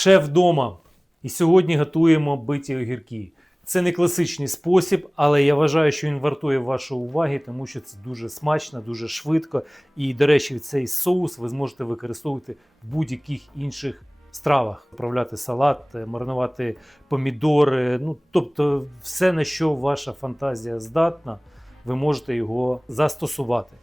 Шеф вдома. І сьогодні готуємо биті огірки. Це не класичний спосіб, але я вважаю, що він вартує вашої уваги, тому що це дуже смачно, дуже швидко. І, до речі, цей соус ви зможете використовувати в будь-яких інших стравах. Вправляти салат, е, маринувати помідори. Ну, тобто, все, на що ваша фантазія здатна, ви можете його застосувати.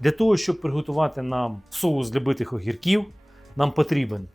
Для того, щоб приготувати нам соус для битих огірків, нам потрібен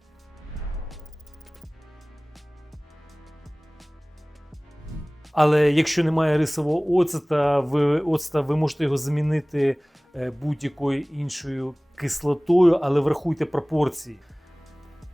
Але якщо немає рисового оцета, ви, оцета, ви можете його замінити е, будь-якою іншою кислотою, але врахуйте пропорції.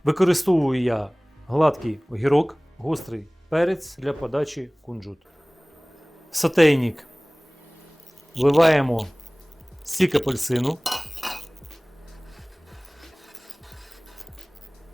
Використовую я гладкий огірок, гострий перець для подачі кунжуту. В сотейник вливаємо сік апельсину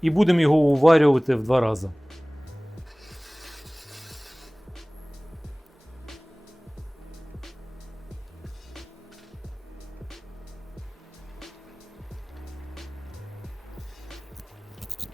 і будемо його уварювати в два рази.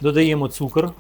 Додаємо цукор.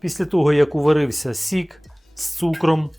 Після того, як уварився сік з цукром,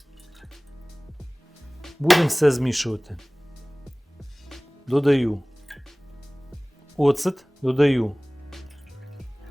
будемо все змішувати. Додаю оцет, додаю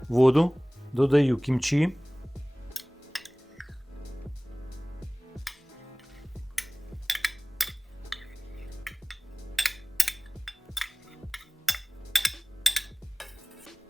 воду, додаю кімчі.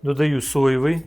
Додаю соєвий.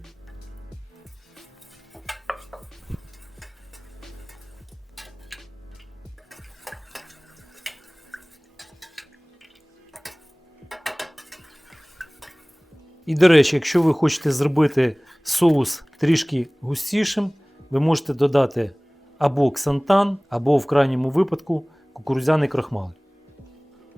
І, до речі, якщо ви хочете зробити соус трішки густішим, ви можете додати або ксантан, або в крайньому випадку кукурудзяний крахмал.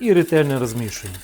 І ретельно розмішуємо.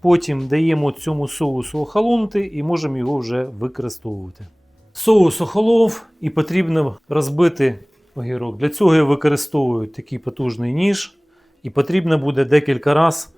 Потім даємо цьому соусу охолонути і можемо його вже використовувати. Соус охолов і потрібно розбити огірок. Для цього я використовую такий потужний ніж, і потрібно буде декілька разів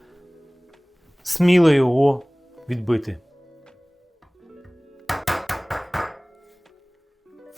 сміло його відбити.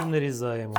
І нарізаємо.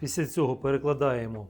Після цього перекладаємо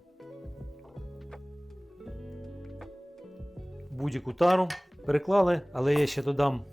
будь-яку тару. Переклали, але я ще додам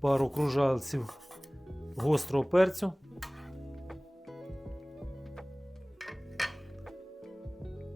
пару кружальців гострого перцю.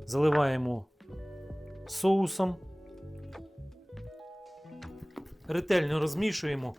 Заливаємо соусом. Ретельно розмішуємо.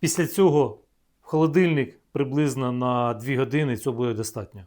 Після цього в холодильник приблизно на 2 години цього буде достатньо.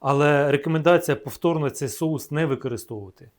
Але рекомендація повторно цей соус не використовувати.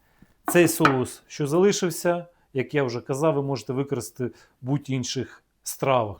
Цей соус, що залишився, як я вже казав, ви можете використати в будь-інших стравах.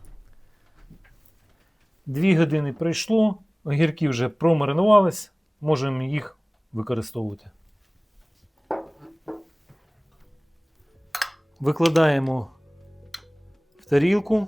Дві години пройшло, огірки вже промаринувались, можемо їх використовувати. Викладаємо в тарілку.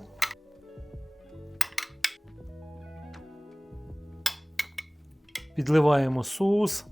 Підливаємо соус.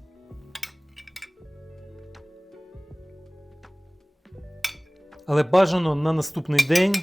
Але бажано на наступний день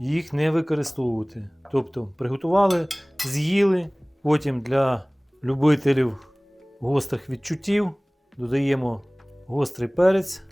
їх не використовувати. Тобто приготували, з'їли, потім для любителів гострих відчуттів додаємо гострий перець,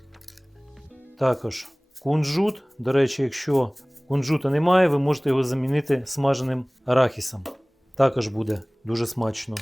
також кунжут. До речі, якщо кунжута немає, ви можете його замінити смаженим арахісом. Також буде дуже смачно.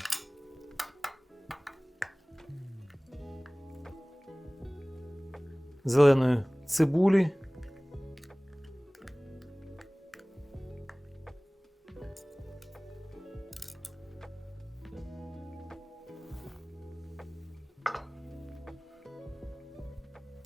Зеленої цибулі.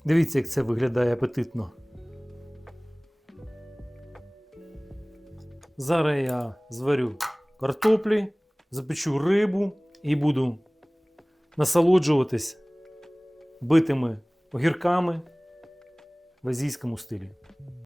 Дивіться, як це виглядає апетитно. Зараз я зварю картоплі, запечу рибу і буду насолоджуватись битими огірками в азійському стилі.